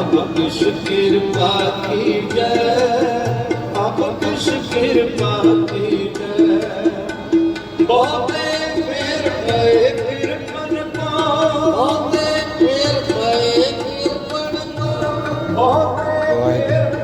ਅਬ ਕਿਸ ਕਿਰਪਾ ਕੀ ਜੈ ਅਬ ਕਿਸ ਕਿਰਪਾ ਕੀ ਜੈ ਬਹੁਤੇ ਫੇਰ ਪਏ ਕਿਰਪਨ ਪਾ ਬਹੁਤੇ ਫੇਰ ਪਏ ਕਿਰਪਨ ਪਾ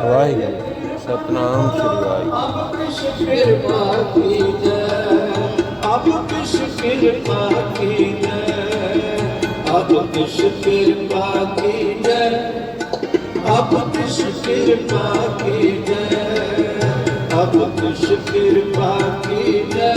ਵਾਹਿਗੁਰੂ ਸਤਨਾਮ ਸ੍ਰੀ ਵਾਹਿਗੁਰੂ ਅਬ ਕਿਸ ਕਿਰਪਾ ਕੀ ਜੈ ਅਬ ਕਿਸ ਕਿਰਪਾ ਕੀ ਜੈ ਅਬ ਕਿਸ ਕਿਰਪਾ ਕੀ ਆਪ ਤਿਸ ਕਿਰਪਾ ਕੀ ਜੈ ਆਪ ਤਿਸ ਕਿਰਪਾ ਕੀ ਜੈ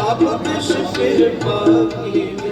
ਆਪ ਤਿਸ ਕਿਰਪਾ ਕੀ ਜੈ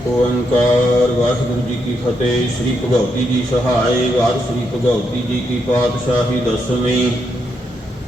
ਇੱਕ ਓੰਕਾਰ, ਵਾਹਿਗੁਰੂ ਜੀ ਕੀ ਫਤਿਹ, ਸ੍ਰੀ ਭਗਵਤੀ ਜੀ ਸਹਾਇ, ਵਾਰ ਸ੍ਰੀ ਭਗਵਤੀ ਜੀ ਕੀ ਪਾਤਸ਼ਾਹੀ ਦਸਵੀਂ।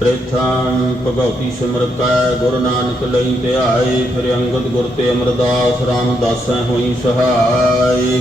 ਪ੍ਰਥਮ ਭਗਵਤੀ ਸਿਮਰਤੈ ਗੁਰੂ ਨਾਨਕ ਲਈ ਧਿਆਏ, ਫਿਰ ਅੰਗਦ ਗੁਰ ਤੇ ਅਮਰਦਾਸ ਰਾਮਦਾਸੈ ਹੋਈ ਸਹਾਇ।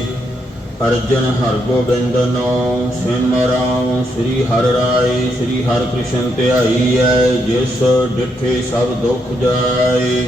ਅਰਜਨ ਹਰ ਗੋਬਿੰਦ ਨੋ ਸਿਮਰਾਉ ਸ੍ਰੀ ਹਰਿ ਰਾਏ, ਸ੍ਰੀ ਹਰਿ ਕ੍ਰਿਸ਼ਨ ਧਿਆਈ ਐ, ਜਿਸ ਡਿਠੇ ਸਭ ਦੁੱਖ ਜਾਏ,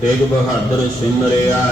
ਤੇਗ ਬਹਾਦਰ ਸਿਮਰਿਆ।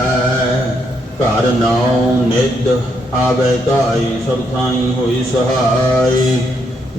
ਘਰ ਨਾਉ ਨਿਦ ਆਵੇ ਧਾਈ, ਸਭ ਥਾਈ ਹੋਈ ਸਹਾਈ।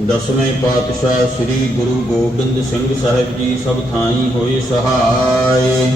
ਦਸਵੇਂ ਪਾਤਸ਼ਾਹ ਸ੍ਰੀ ਗੁਰੂ ਗੋਬਿੰਦ ਸਿੰਘ ਸਾਹਿਬ ਜੀ ਸਭ ਥਾਈ ਹੋਈ ਸਹਾਈ।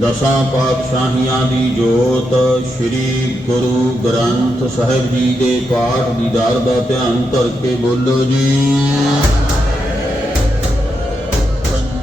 ਦਸਾਂ ਪਾਤਸ਼ਾਹੀਆਂ ਦੀ ਜੋਤ ਸ੍ਰੀ ਗੁਰੂ ਗ੍ਰੰਥ ਸਾਹਿਬ ਜੀ ਦੇ ਪਾਠ ਦੀਦਾਰ ਦਾ ਧਿਆਨ ਧਰ ਕੇ ਬੋਲੋ ਜੀ।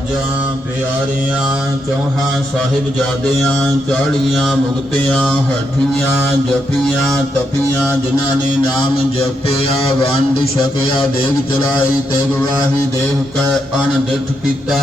ਪੰਜਾਂ ਪਿਆਰਿਆਂ, ਚੌਹਾਂ ਸਾਹਿਬ ਜਾਦਿਆਂ ਚਾੜੀਆਂ ਮੁਕਤਿਆਂ, ਹਠੀਆਂ ਜਪੀਆਂ ਤਪੀਆਂ, ਜਿਨ੍ਹਾਂ ਨੇ ਨਾਮ ਜਪਿਆ, ਵੰਡ ਛਕਿਆ, ਦੇਗ ਚਲਾਈ ਤੇ ਗਵਾਹੀ ਦੇਹ ਕੈ ਅਨਡਿਠ ਕੀਤਾ।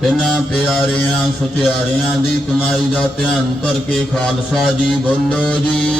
ਤਿਨਾਂ ਪਿਆਰਿਆਂ, ਸੁਚਿਆਰਿਆਂ ਦੀ ਕਮਾਈ ਦਾ ਧਿਆਨ ਧਰ ਕੇ ਖਾਲਸਾ ਜੀ ਬੋਲੋ ਜੀ।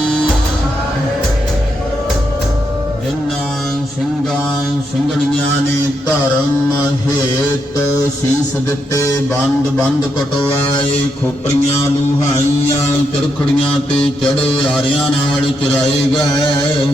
ਸਿੰਘਣੀਆਂ ਨੇ ਧਰਮ ਹੇਤ ਸੀਸ ਦਿੱਤੇ, ਬੰਦ ਬੰਦ ਕਟਵਾਏ ਖੋਪਰੀਆਂ ਲੁਹਾਈਆਂ ਚਰਖੜੀਆਂ ਤੇ ਚੜੇ ਆਰਿਆਂ ਨਾਲ ਚਰਾਏ ਗਏ।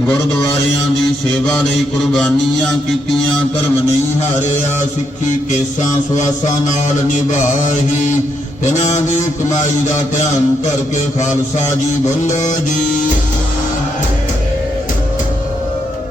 ਗੁਰਦੁਆਰਿਆਂ ਦੀ ਸੇਵਾ ਲਈ ਕੁਰਬਾਨੀਆਂ ਕੀਤੀਆਂ, ਧਰਮ ਨਹੀਂ ਹਾਰਿਆ, ਸਿੱਖੀ ਕੇਸਾਂ ਸਵਾਸਾਂ ਨਾਲ ਨਿਭਾਹੀ ਤਿਨਾਂ ਦੀ ਕਮਾਈ ਦਾ ਧਿਆਨ ਕਰਕੇ ਖਾਲਸਾ ਜੀ ਬੋਲੋ ਜੀ।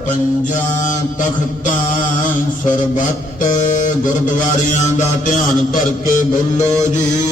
ਪੰਜਾਂ ਤਖਤਾਂ ਸਰਬੱਤ ਗੁਰਦੁਆਰਿਆਂ ਦਾ ਧਿਆਨ ਧਰ ਕੇ ਬੋਲੋ ਜੀ।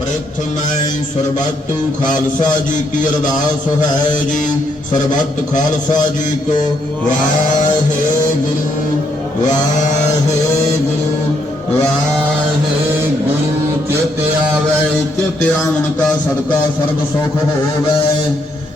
ਪ੍ਰਥਮੈ ਸਰਬੱਤ ਖਾਲਸਾ ਜੀ ਕੀ ਅਰਦਾਸ ਹੈ ਜੀ। ਸਰਬੱਤ ਖਾਲਸਾ ਜੀ ਕੋ ਵਾਹਿਗੁਰੂ ਵਾਹਿਗੁਰੂ ਵਾਹਿਗੁਰੂ। ਚਿਤ ਆਵੇ, ਚਿਤ ਆਵਨ ਕਾ ਸਦਕਾ ਸਰਬ ਸੁਖ ਹੋਵੇ।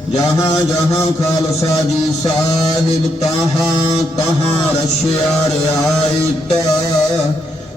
ਜਹਾਂ ਜਹਾਂ ਖਾਲਸਾ ਜੀ ਸਾਹਿਬ, ਤਹਾਂ ਤਹਾਂ ਰਸ਼ਿਆ ਰਿਆਇਤ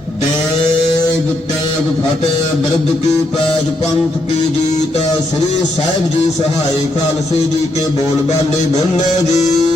ਦੇਗ ਤੇਗ ਫਟੇ ਬਿਰਧ ਕੀ ਪੈਜ ਪੰਥ ਕੀ ਜੀਤ। ਸ੍ਰੀ ਸਾਹਿਬ ਜੀ ਸਹਾਈ ਖਾਲਸੇ ਜੀ ਕੇ ਬੋਲ ਬਾਲੇ ਬੋਲੋ ਜੀ।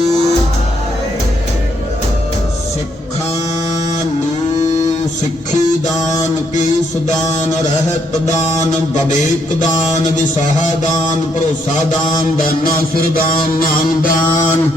ਦਾਨ ਰਹਿਤ ਦਾਨ, ਬਵੇਕ ਦਾਨ, ਵਿਸਾਹ ਦਾਨ, ਭਰੋਸਾ ਦਾਨ, ਦਾਨਾ ਸਿਰ ਦਾਨ, ਨਾਮ ਦਾਨ।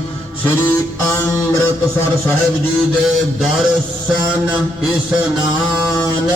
ਸ੍ਰੀ ਅੰਮ੍ਰਿਤਸਰ ਸਾਹਿਬ ਜੀ ਦੇ ਦਰਸ਼ਨ ਇਸਨਾਨ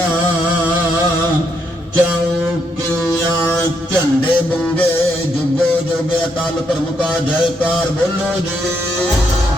ਚੌਕੀਆਂ ਝੰਡੇ ਬੁੰਗੇ, ਜੁਗੋ ਜੁਗੇ ਅਕਾਲ ਧਰਮ ਜੈਕਾਰ ਬੋਲੋ ਜੀ।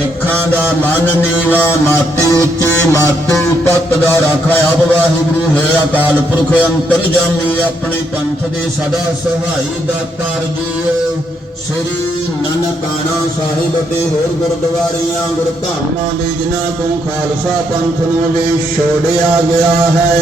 ਸਿੱਖਾਂ ਦਾ ਮਨ ਨੀਵਾ, ਮਾਤੀ ਉੱਚੀ, ਮਾਤੂ ਪਤ ਦਾ ਰਾਖਾ ਆਪ ਵਾਹਿਗੁਰੂ, ਹੈ ਅਕਾਲ ਪੁਰਖ ਅੰਤਰਜਾਮੀ, ਆਪਣੇ ਪੰਥ ਦੇ ਸਦਾ ਸਹਾਈ ਦਾਤਾਰ ਜੀਓ ਸ੍ਰੀ ਨਨਕਾਣਾ ਸਾਹਿਬ ਤੇ ਹੋਰ ਗੁਰਦੁਆਰਿਆਂ, ਗੁਰਧਾਮਾਂ ਦੇ ਜਿਨ੍ਹਾਂ ਤੋਂ ਖਾਲਸਾ ਪੰਥ ਨੂੰ ਵੀ ਛੋੜਿਆ ਗਿਆ ਹੈ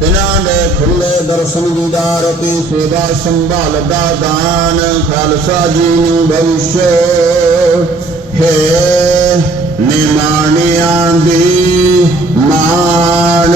ਤਿਨਾਂ ਦੇ ਖੁੱਲੇ ਦਰਸ਼ਨ ਦੀਦਾਰ ਤੇ ਸੇਵਾ ਸੰਭਾਲ ਦਾ ਦਾਨ ਖਾਲਸਾ ਜੀ ਨੂੰ ਬਖਸ਼ੋ। ਹੈ। ਨਿਮਾਣਿਆਂ ਦੀ ਮਾਣ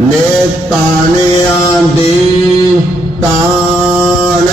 ਨੇ ਤਾਣਿਆਂ ਦੀ ਤਾਣ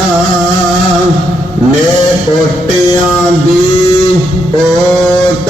ਨੇ ਓਟਿਆਂ ਦੀ ਓਟ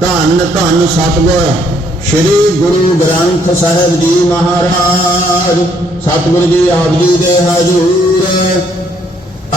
ਧੰਨ ਧੰਨ ਸਤਿਗੁਰ, ਸ੍ਰੀ ਗੁਰੂ ਗ੍ਰੰਥ ਸਾਹਿਬ ਜੀ ਮਹਾਰਾਜ। ਸਤਿਗੁਰੂ ਜੀ ਆਪ ਜੀ ਦੇ ਹਜੂਰ।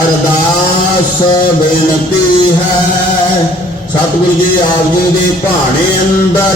ਅਰਦਾਸ ਬੇਨਤੀ ਹੈ। ਸਤਿਗੁਰੂ ਜੀ, ਆਪ ਜੀ ਦੇ ਭਾਣੇ ਅੰਦਰ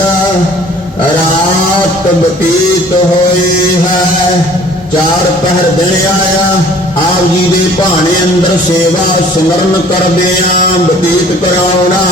ਰਾਤ ਬਤੀਤ ਹੋਈ ਹੈ। ਚਾਰ ਪਹਿਰ ਦਿਨ ਆਇਆ, ਆਪ ਜੀ ਦੇ ਭਾਣੇ ਅੰਦਰ ਸੇਵਾ ਸਿਮਰਨ ਕਰਦਿਆਂ ਬਤੀਤ ਕਰਾਉਣਾ।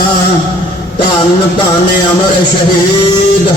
ਧੰਨ ਧੰਨ ਅਮਰ ਸ਼ਹੀਦ।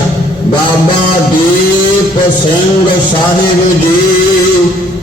ਬਾਬਾ ਦੀਪ ਸਿੰਘ ਸਾਹਿਬ ਜੀ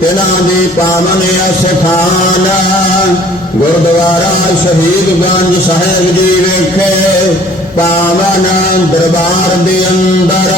ਇਹਨਾਂ ਦੇ ਪਾਵਨ ਅਸਥਾਨ ਗੁਰਦੁਆਰਾ ਸ਼ਹੀਦਗੰਜ ਸਾਹਿਬ ਜੀ ਵਿਖੇ ਪਾਵਨ ਦਰਬਾਰ ਦੇ ਅੰਦਰ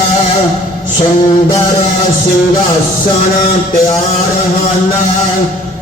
ਸੁੰਦਰ ਸਿੰਘਾਸਣ ਤਿਆਰ ਹਨ।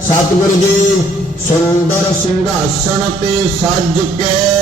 ਸਤਿਗੁਰੂ ਜੀ, ਸੁੰਦਰ ਸਿੰਘਾਸਣ ਤੇ ਸੱਜ ਕੇ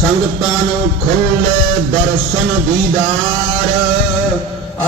ਸੰਗਤਾਂ ਨੂੰ ਖੁੱਲੇ ਦਰਸ਼ਨ ਦੀਦਾਰ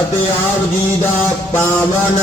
ਅਤੇ ਆਪ ਜੀ ਦਾ ਪਾਵਨ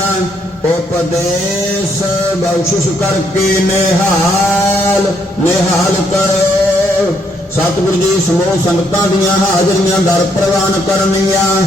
ਉਪਦੇਸ਼ ਬਖਸ਼ਿਸ਼ ਕਰਕੇ ਨਿਹਾਲ ਨਿਹਾਲ ਕਰੋ। ਸਤਿਗੁਰੂ ਜੀ ਸਮੂਹ ਸੰਗਤਾਂ ਦੀਆਂ ਹਾਜ਼ਰੀਆਂ ਦਰ ਪ੍ਰਵਾਨ ਕਰਨੀਆਂ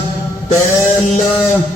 ਤੇਲ,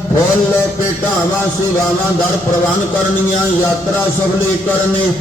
ਫੁੱਲ ਪੇਟਾਵਾਂ ਸੇਵਾਵਾਂ ਦਰ ਪ੍ਰਵਾਨ ਕਰਨੀਆਂ ਯਾਤਰਾ ਸਫਲੀ ਕਰਨੀ।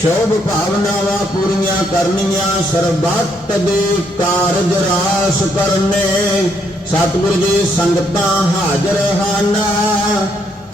ਸ਼ੋਭ ਭਾਵਨਾਵਾਂ ਪੂਰੀਆਂ ਕਰਨੀਆਂ, ਸਰਬੱਤ ਦੇ ਕਾਰਜ ਰਾਸ ਕਰਨੇ। ਸਤਿਗੁਰੂ ਜੀ, ਸੰਗਤਾਂ ਹਾਜ਼ਰ ਹਨ।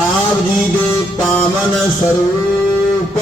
ਆਪ ਜੀ ਦੇ ਪਾਵਨ ਸਰੂਪ,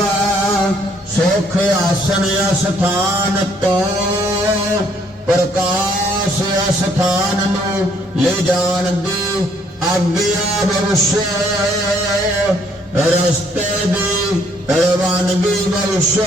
ਸੁਖ ਆਸਣ ਅਸਥਾਨ ਤੋਂ ਪ੍ਰਕਾਸ਼ ਅਸਥਾਨ ਨੂੰ ਲੈ ਜਾਣ ਦੀ ਆਗਿਆ ਬਖਸ਼ ਰਸਤੇ ਦੀ ਰਵਾਨਗੀ ਬਖਸ਼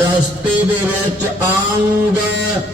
ਰਸਤੇ ਦੇ ਵਿੱਚ ਅੰਗ,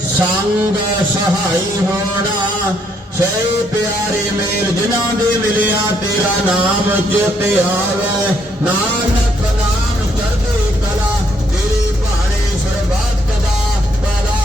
ਸੰਗ ਸਹਾਈ ਹੋਣਾ। ਸੇ ਪਿਆਰੇ ਮੇਲ ਜਿਨ੍ਹਾਂ ਦੇ ਮਿਲਿਆ, ਤੇਰਾ ਨਾਮ ਚਿਤੇ ਆਵੇ। ਨਾਨਕ ਨਾਮ ਚੜ੍ਹਦੀ ਕਲਾ, ਤੇਰੇ ਭਾਣੇ ਸਰਬੱਤ ਦਾ ਭਲਾ।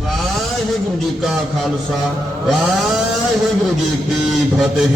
ਵਾਹਿਗੁਰੂ ਜੀ ਕਾ ਖਾਲਸਾ ਵਾਹਿਗੁਰੂ ਵਾਹਿਗੁਰੂ ਜੀ ਕੀ ਫਤਿਹ।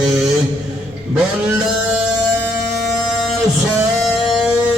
ਬੋਲ ਸੋ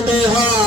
ਦੇਹਾ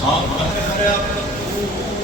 ਸਾਫ਼ ਕਰ ਰਿਹਾ